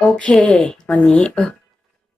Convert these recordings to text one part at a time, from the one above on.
โอเค วันนี้ เออ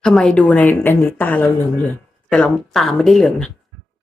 ทำไมดูในอันนี้ตาเราเหลืองเหลืองๆแต่เราตาไม่ได้เหลืองนะ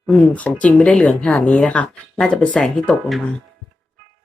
อืม ของจริงไม่ได้เหลืองขนาดนี้นะคะ น่าจะเป็นแสงที่ตกลงมา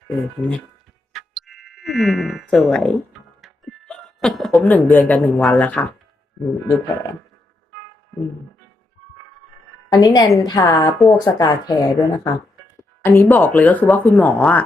เออเห็นไหมอืมสวยครบหนึ่งเดือนกับหนึ่งวันแล้วค่ะดูดูแผลอืมอันนี้แนนทาพวกสกาแคร์ด้วยนะคะ อันนี้บอกเลยก็คือว่าคุณหมออะ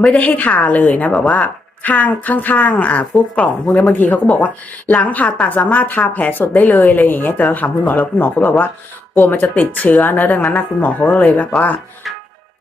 ไม่ได้ให้ทาเลยนะแบบว่า ข้างข้างๆอ่าพวกกล่องพวกนี้บางทีเขาก็บอกว่าหลังผ่าตัดสามารถทาแผลสดได้เลยอะไรอย่างเงี้ยแต่เราถามคุณหมอแล้วคุณหมอเขาบอกว่ากลัวมันจะติดเชื้อเนอะดังนั้นนะคุณหมอเขาก็เลยแบบว่า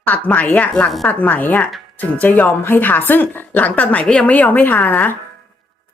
ตัดไหมอะ หลังตัดไหมอะ ถึงจะยอมให้ทา ซึ่งหลังตัดไหมก็ยังไม่ยอมให้ทานะ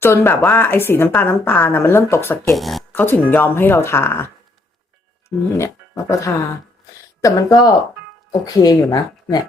จนแบบว่าไอ้สีน้ำตาลน้ำตาลนะมันเริ่มตกสะเก็ดอะเขาถึงยอมให้เราทาเนี่ยแล้วก็ทา แต่มันก็โอเคอยู่นะเนี่ย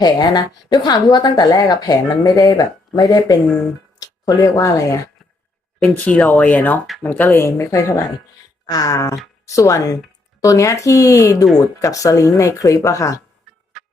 แผลนะด้วยความที่ว่าตั้งแต่แรกอะแผลมันไม่ได้แบบ ไม่ได้เป็นเขาเรียกว่าอะไรอะเป็นคีลอยอะเนาะมันก็เลยไม่ค่อยเท่าไหร่ อ่า ส่วนตัวเนี้ยที่ดูดกับสลิงในคลิปอะค่ะ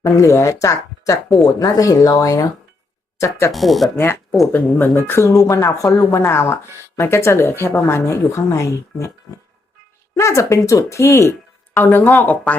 มันเหลือจากจากปูดน่าจะเห็นรอยเนาะจากจากปูดแบบเนี้ย ปูดเป็นเหมือนเหมือนครึ่งลูกมะนาวค่อนลูกมะนาวอะมันก็จะเหลือแค่ประมาณเนี้ยอยู่ข้างในเนี่ยน่าจะเป็นจุดที่เอาเนื้องอกออกไป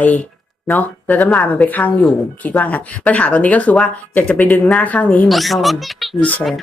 เนาะแล้วน้ำลายมันไปข้างอยู่ คิดว่าไงปัญหาตอนนี้ก็คือว่าอยากจะไปดึงหน้าข้างนี้ให้มันเข้าวีแชร์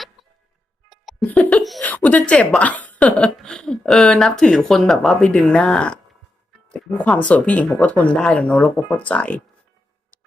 อุยจะเจ็บอะ เออ นับถือคนแบบว่าไปดึงหน้าแต่ความสวยผู้หญิงผมก็ทนได้แหล้วเนอะเราก็เข้าใจ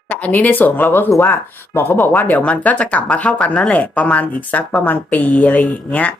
แต่อันนี้ในส่วนของเราก็คือว่า หมอเขาบอกว่าเดี๋ยวมันก็จะกลับมาเท่ากันนั่นแหละ ประมาณอีกสักประมาณปีอะไรอย่างเงี้ย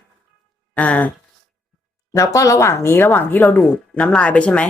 อ่า แล้วก็ระหว่างนี้ระหว่างที่เราดูดน้ำลายไปใช่ไหม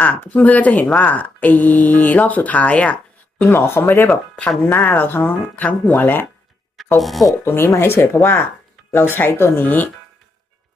อะเพื่อนๆก็จะเห็นว่าไอ้รอบสุดท้ายอะ คุณหมอเขาไม่ได้แบบพันหน้าเราทั้งทั้งหัวแล้วเขาโปะตรงนี้มาให้เฉยเพราะว่าเราใช้ตัวนี้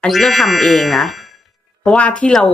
อันนี้เราทำเองนะเพราะว่าที่เรา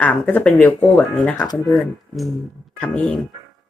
อ่ามันก็จะเป็นเวลโก้แบบนี้นะคะ เพื่อนๆอืมทำเอง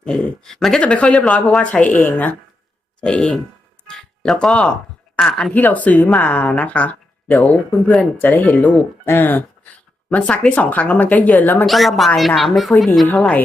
เออมันก็จะไม่ค่อยเรียบร้อยเพราะว่าใช้เองนะใช้เอง แล้วก็อะอันที่เราซื้อมานะคะ เดี๋ยวเพื่อนๆจะได้เห็นรูป เออ มันซักได้สองครั้งแล้วมันก็เย็นแล้วมันก็ระบายน้ำไม่ค่อยดีเท่าไหร่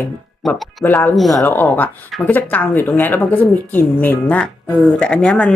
แบบเวลาเหงื่อเราออกอะ มันก็จะกังอยู่ตรงเนี้ยแล้วมันก็จะมีกลิ่นเหม็นน่ะเออแต่อันเนี้ยมัน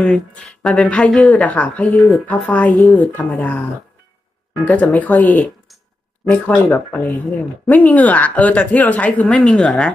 มันเป็นผ้ายืดอะค่ะ ผ้ายืด ผ้าฝ้ายยืดธรรมดา มันก็จะไม่ค่อย ไม่ค่อยแบบอะไรเขาเรียกว่าไม่มีเหงื่อเออแต่ที่เราใช้คือไม่มีเหงื่อนะ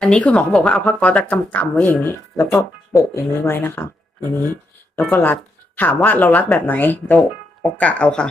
อันนี้คุณหมอเขาบอกว่าเอาผ้าก๊อซอะกำกำๆไว้อย่างนี้ แล้วก็โปะอย่างนี้ไว้นะคะ อย่างนี้ แล้วก็รัดถามว่าเรารัดแบบไหนเราเอากะเอาค่ะ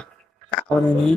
กะเอาในนี้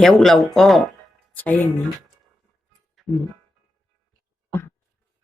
แล้วเราก็ใช้อย่างนี้อืม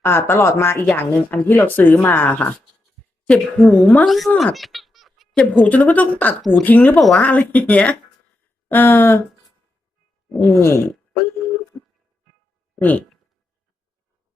อ่า ตลอดมาอีกอย่างหนึ่งอันที่เราซื้อมาค่ะ เจ็บหูมากเจ็บหูจนเราก็ต้องตัดหูทิ้งหรือเปล่าวะอะไรอย่างเงี้ย เออนี่ปึ๊บนี่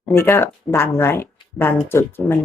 อันนี้ก็ดันไว้ ดันจุดที่มัน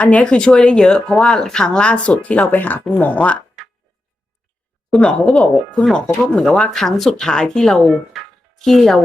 อันนี้คือช่วยได้เยอะ เพราะว่าครั้งล่าสุดที่เราไปหาคุณหมออะ คุณหมอเขาก็บอกว่าคุณหมอเขาก็เหมือนกับว่าครั้งสุดท้ายที่เราที่เรา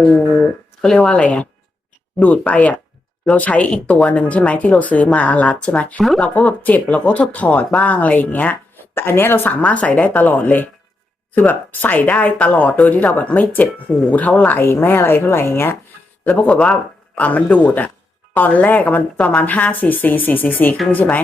เขาเรียกว่าอะไรอะดูดไปอะเราใช้อีกตัวหนึ่งใช่ไหมที่เราซื้อมารัดใช่ไหมเราก็แบบเจ็บเราก็ถอดถอดบ้างอะไรอย่างเงี้ย แต่อันเนี้ยเราสามารถใส่ได้ตลอดเลย คือแบบใส่ได้ตลอดโดยที่เราแบบไม่เจ็บหูเท่าไหร่ไม่อะไรเท่าไหร่อย่างเงี้ย แล้วปรากฏว่าอ่ามันดูดอะตอนแรกอะมันประมาณห้าซีซีสี่ซีซีครึ่งใช่ไหม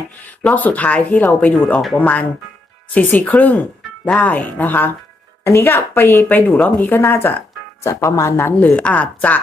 รอบสุดท้ายที่เราไปดูดออกประมาณซีซีครึ่ง ได้นะคะ อันนี้ก็ไปไปดูรอบนี้ก็น่าจะจะประมาณนั้นหรืออาจจะ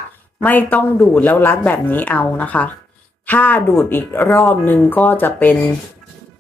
ไม่ต้องดูดแล้วรัดแบบนี้เอานะคะ ถ้าดูดอีกรอบนึงก็จะเป็น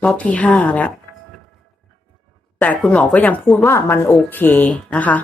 รอบที่ห้าแล้ว แต่คุณหมอก็ยังพูดว่ามันโอเคนะคะ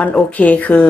มันโอเคคือ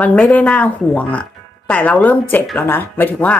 มันไม่ได้น่าห่วงอะแต่เราเริ่มเจ็บแล้วนะหมายถึงว่า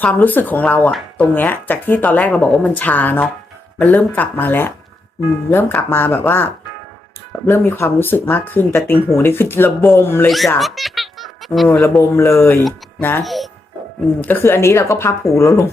ความรู้สึกของเราอะตรงเนี้ย จากที่ตอนแรกเราบอกว่ามันชาเนาะมันเริ่มกลับมาแล้ว อืม เริ่มกลับมาแบบว่า เริ่มมีความรู้สึกมากขึ้น แต่ติงหูนี่คือระบมเลยจ้ะเออระบมเลยนะ อืมก็คืออันนี้เราก็พับหูเราลง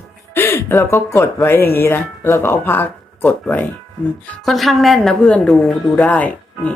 แล้วเราก็กดไว้อย่างนี้นะแล้วก็เอาผ้ากดไว้อืมค่อนข้างแน่นนะเพื่อนดูดูได้นี่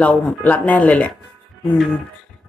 เรารัดแน่นเลยแหละ อืม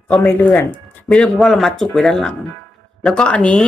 ก็ไม่เลื่อน ไม่เลื่อนเพราะว่าเรามัดจุกไว้ด้านหลัง แล้วก็อันนี้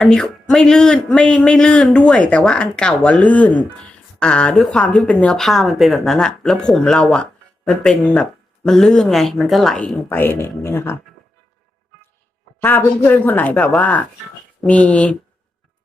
อันนี้ก็ไม่ลื่นไม่ไม่ลื่นด้วย แต่ว่าอันเก่าว่าลื่น อ่า ด้วยความที่มันเป็นเนื้อผ้ามันเป็นแบบนั้นอะแล้วผมเราอะ มันเป็นแบบมันลื่นไง มันก็ไหลลงไปอะไรอย่างเงี้ยนะคะ ถ้าเพื่อนๆคนไหนแบบว่า มี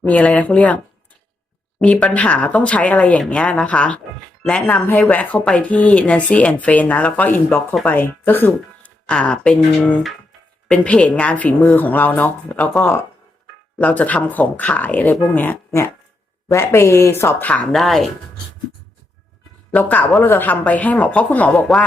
มีอะไรนะเขาเรียก มีปัญหาต้องใช้อะไรอย่างเงี้ยนะคะ แนะนำให้แวะเข้าไปที่ Nancy and Friend นะ แล้วก็ inbox เข้าไปก็คือ อ่าเป็นเป็นเพจงานฝีมือของเราเนาะแล้วก็เราจะทำของขายอะไรพวกเนี้ย เนี่ย แวะไปสอบถามได้ เรากะว่าเราจะทำไปให้หมอเพราะคุณหมอบอกว่า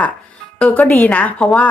เออก็ดีนะ เพราะว่า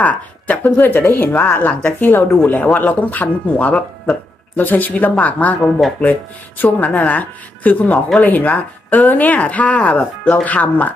จากเพื่อนๆจะได้เห็นว่าหลังจากที่เราดูแล้วว่าเราต้องพันหัวแบบแบบเราใช้ชีวิตลำบากมากเราบอกเลย ช่วงนั้นนะนะคือคุณหมอเขาก็เลยเห็นว่า เออเนี่ย ถ้าแบบเราทำอะ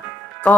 ก็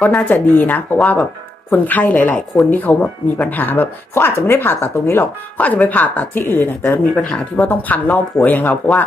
ก็น่าจะดีนะ เพราะว่าแบบคนไข้หลาย ๆ คนที่เขาแบบมีปัญหาแบบเขาอาจจะไม่ได้ผ่าตัดตรงนี้หรอกเขาอาจจะไปผ่าตัดที่อื่นนะแต่มีปัญหาที่ว่าต้องพันรอบหัวอย่างเรา เพราะว่า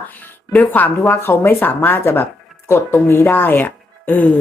ด้วยความที่ว่าเขาไม่สามารถจะแบบกดตรงนี้ได้อะ เออ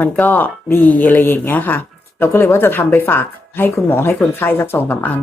มันก็ดีอะไรอย่างเงี้ยค่ะ เราก็เลยว่าจะทำไปฝากให้คุณหมอให้คนไข้สักสองสามอัน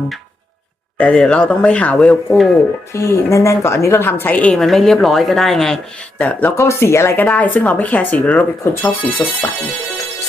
แต่เดี๋ยวเราต้องไปหาเวลโก้ที่แน่นๆก่อนอันนี้เราทำใช้เองมันไม่เรียบร้อยก็ได้ไง แต่เราก็สีอะไรก็ได้ ซึ่งเราไม่แคร์สีเราเป็นคนชอบสีสดใส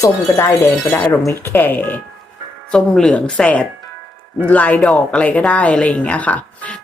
ส้มก็ได้แดงก็ได้เราไม่แคร์ส้มเหลืองแสดลายดอกอะไรก็ได้อะไรอย่างเงี้ยค่ะ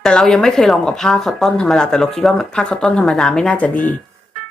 แต่เรายังไม่เคยลองกับผ้าคอตตอนธรรมดาแต่เราคิดว่าผ้าคอตตอนธรรมดาไม่น่าจะดี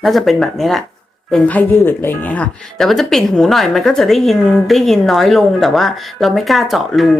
น่าจะเป็นแบบนี้แหละ เป็นผ้ายืดอะไรอย่างเงี้ยค่ะ แต่ว่าจะปิดหูหน่อยมันก็จะได้ยินได้ยินน้อยลงแต่ว่าเราไม่กล้าเจาะรู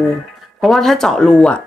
เพราะว่าถ้าเจาะรูอะ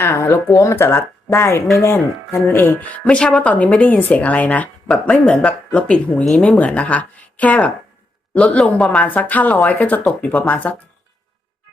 อ่า เรากลัวว่ามันจะรัดได้ไม่แน่นแค่นั้นเอง ไม่ใช่ว่าตอนนี้ไม่ได้ยินเสียงอะไรนะแบบไม่เหมือนแบบเราปิดหูนี้ไม่เหมือนนะคะ แค่แบบลดลงประมาณสักถ้าร้อยก็จะตกอยู่ประมาณสัก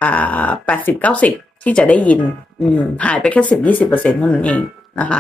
อ่าแปดสิบเก้าสิบที่จะได้ยิน อืมหายไปแค่สิบยี่สิบเปอร์เซ็นต์เท่านั้นเองนะคะ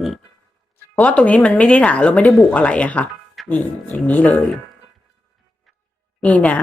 นี่เพราะว่าตรงนี้มันไม่ได้หนาเราไม่ได้บุอะไรอะค่ะ นี่อย่างนี้เลย นี่นะ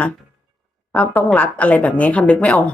เราต้องรัดอะไรแบบนี้ค่ะนึกไม่ออก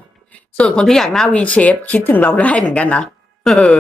ส่วนคนที่อยากหน้า V shape คิดถึงเราได้เหมือนกันนะ เออ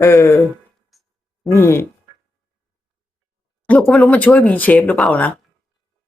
เออ นี่เราก็ไม่รู้มันช่วย V shape หรือเปล่านะ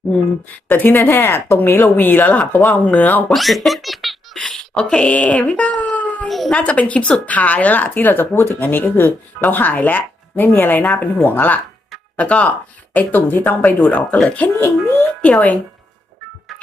อืม แต่ที่แน่ๆตรงนี้เรา V แล้วล่ะ เพราะว่าเอาเนื้อออกไป โอเคบ๊ายบาย น่าจะเป็นคลิปสุดท้ายแล้วล่ะ ที่เราจะพูดถึงอันนี้ก็คือ เราหายแล้ว ไม่มีอะไรน่าเป็นห่วงแล้วล่ะ แล้วก็ไอตุ่มที่ต้องไปดูดออกก็เหลือแค่นี้เองนิดเดียวเอง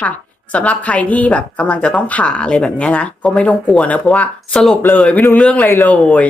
ค่ะสำหรับใครที่แบบกำลังจะต้องผ่าอะไรแบบเนี้ยนะก็ไม่ต้องกลัวนะเพราะว่าสลบเลยไม่รู้เรื่องอะไรเลย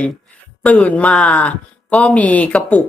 ตื่นมาก็มีกระปุก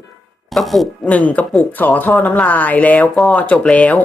กระปุกหนึ่งกระปุกถอท่อน้ำลายแล้วก็จบแล้ว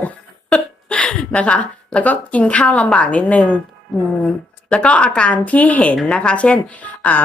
นะคะ แล้วก็กินข้าวลำบากนิดนึง อืม แล้วก็อาการที่เห็นนะคะ เช่น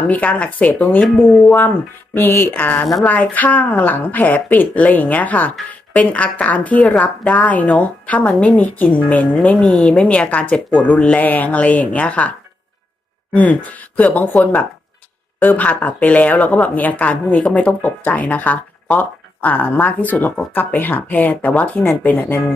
มีการอักเสบตรงนี้บวม มีน้ำลายข้างหลังแผลปิดอะไรอย่างเงี้ยค่ะ เป็นอาการที่รับได้เนาะถ้ามันไม่มีกลิ่นเหม็น ไม่มีไม่มีอาการเจ็บปวดรุนแรงอะไรอย่างเงี้ยค่ะ อืมเผื่อบางคนแบบ เออผ่าตัดไปแล้วแล้วก็แบบมีอาการพวกนี้ก็ไม่ต้องตกใจนะคะ เพราะอ่ามากที่สุดเราก็กลับไปหาแพทย์ แต่ว่าที่แนนเป็นอะแนน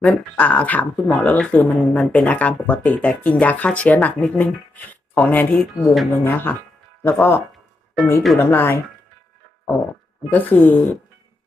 ไม่ถามคุณหมอแล้วก็คือมันมันเป็นอาการปกติ แต่กินยาฆ่าเชื้อหนักนิดนึง ของแนนที่บวมตรงเนี้ยค่ะ แล้วก็ตรงนี้ดูน้ำลายออกมันก็คือ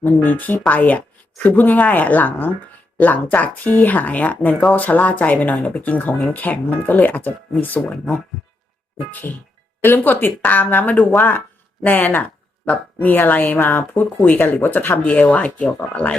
มันมีที่ไปอะ คือพูดง่ายๆอะหลังหลังจากที่หายอะแนนก็ชะล่าใจไปหน่อยเราไปกินของแข็งๆมันก็เลยอาจจะมีส่วนเนาะโอเคอย่าลืมกดติดตามนะ มาดูว่าแนนอะ แบบมีอะไรมาพูดคุยกันหรือว่าจะทำ DIY เกี่ยวกับอะไร